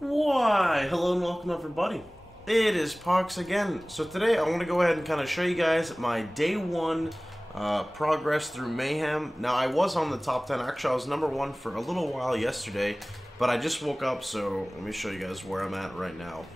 Why, hello and welcome everybody. It is Pohx again. So today I want to go ahead and kind of show you guys my day one uh, progress through Mayhem. Now I was on the top 10, actually I was number one for a little while yesterday, but I just woke up so let me show you guys where I'm at right now.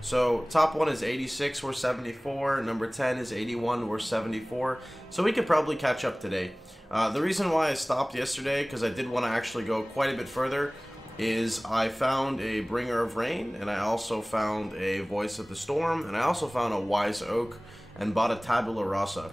So top one is 86, we're 74. Number 10 is 81, we're 74. So we could probably catch up today. Uh, the reason why I stopped yesterday, because I did want to actually go quite a bit further, is I found a Bringer of Rain, and I also found a Voice of the Storm, and I also found a Wise Oak, and bought a Tabula Rasa.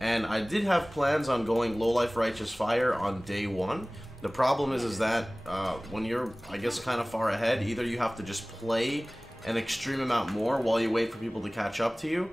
And I did have plans on going Low Life Righteous Fire on day one. The problem is, is that uh, when you're, I guess, kind of far ahead, either you have to just play an extreme amount more while you wait for people to catch up to you,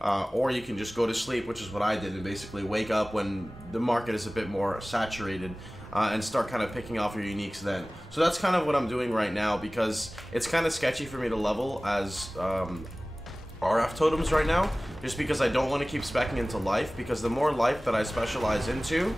uh, or you can just go to sleep, which is what I did, and basically wake up when the market is a bit more saturated uh, and start kind of picking off your uniques then. So that's kind of what I'm doing right now because it's kind of sketchy for me to level as um, RF totems right now, just because I don't want to keep specking into life, because the more life that I specialize into,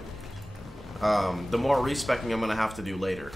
um, the more respecking I'm going to have to do later.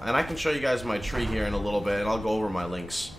And I can show you guys my tree here in a little bit, and I'll go over my links.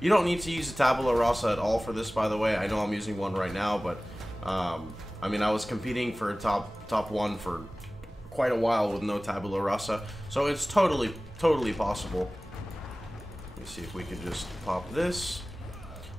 You don't need to use a Tabula Rasa at all for this, by the way. I know I'm using one right now, but, um, I mean, I was competing for top top one for quite a while with no tabula rasa. So it's totally, totally possible. Let me see if we can just pop this.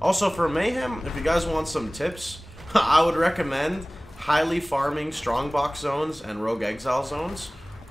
Also for Mayhem, if you guys want some tips, I would recommend highly farming Strongbox zones and Rogue Exile zones.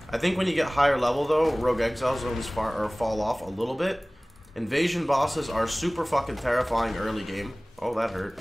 I think when you get higher level though, Rogue Exile zones far, or fall off a little bit. Invasion bosses are super fucking terrifying early game. Oh, that hurt.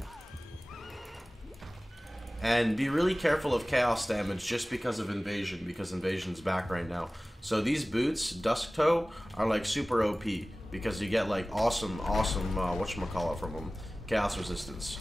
And be really careful of chaos damage just because of invasion, because invasion's back right now. So these boots, Dusktoe, are like super OP because you get like awesome, awesome, uh, whatchamacallit from them. Chaos resistance.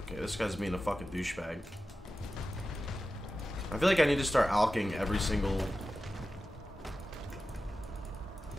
Okay, this guy's being a fucking douchebag. I feel like I need to start alching every single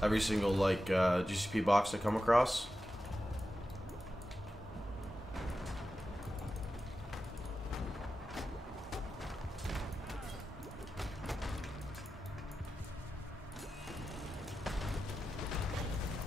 every single like uh, GCP box I come across.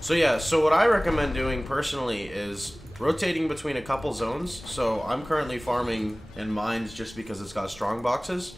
So yeah, so what I recommend doing personally is rotating between a couple zones. So I'm currently farming in mines just because it's got strong boxes.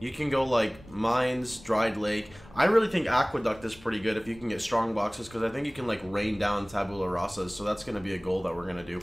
You can go like mines, dried lake. I really think aqueduct is pretty good if you can get strong boxes because I think you can like rain down tabula rasas. So that's going to be a goal that we're going to do.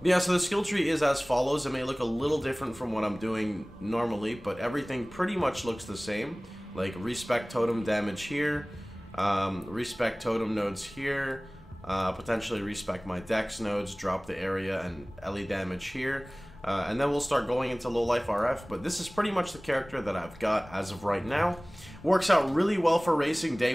But yeah, so the skill tree is as follows. It may look a little different from what I'm doing normally, but everything pretty much looks the same. Like respect totem damage here. Um, respect totem nodes here. Uh, potentially respect my dex nodes, drop the area and LE damage here. Uh, and then we'll start going into low life RF. But this is pretty much the character that I've got as of right now. Works out really well for racing day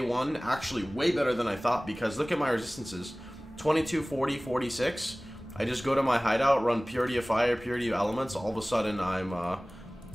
one. Actually, way better than I thought because look at my resistances. 22, 40, 46. I just go to my hideout, run Purity of Fire, Purity of Elements. All of a sudden, I'm uh,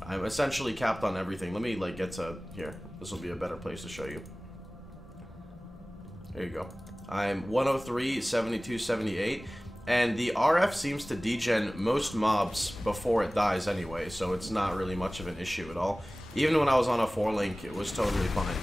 I'm essentially capped on everything. Let me like get to here. This will be a better place to show you. There you go. I'm 103, 72, 78. And the RF seems to degen most mobs before it dies anyway, so it's not really much of an issue at all. Even when I was on a 4-link, it was totally fine.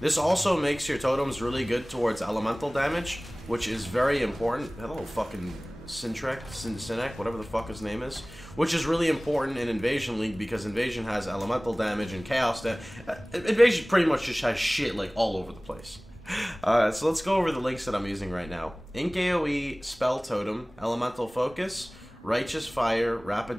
This also makes your totems really good towards elemental damage, which is very important. Hello, fucking Sintrek, Sin whatever the fuck his name is, which is really important in Invasion League because Invasion has elemental damage and chaos damage. Uh, Invasion pretty much just has shit like all over the place. Uh, so let's go over the links that I'm using right now. Inc AoE, Spell Totem, Elemental Focus, Righteous Fire, Rapid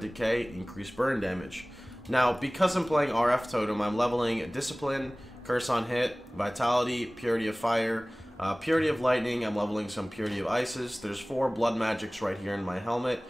Decay, Increased Burn Damage. Now, because I'm playing RF Totem, I'm leveling Discipline, Curse on Hit, Vitality, Purity of Fire, uh, Purity of Lightning, I'm leveling some Purity of Ices. There's four Blood Magics right here in my helmet.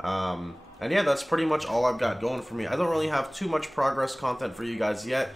Um, and yeah, that's pretty much all I've got going for me. I don't really have too much progress content for you guys yet.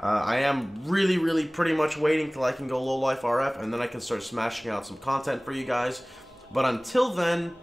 Uh, I am really, really pretty much waiting till I can go low life RF, and then I can start smashing out some content for you guys. But until then,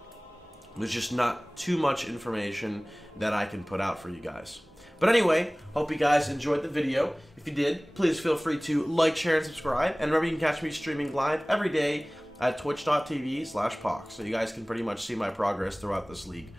there's just not too much information that I can put out for you guys. But anyway, hope you guys enjoyed the video. If you did, please feel free to like, share, and subscribe. And remember, you can catch me streaming live every day at twitch.tv slash Pohx. So you guys can pretty much see my progress throughout this league.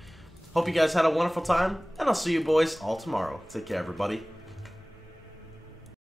Hope you guys had a wonderful time, and I'll see you boys all tomorrow. Take care, everybody.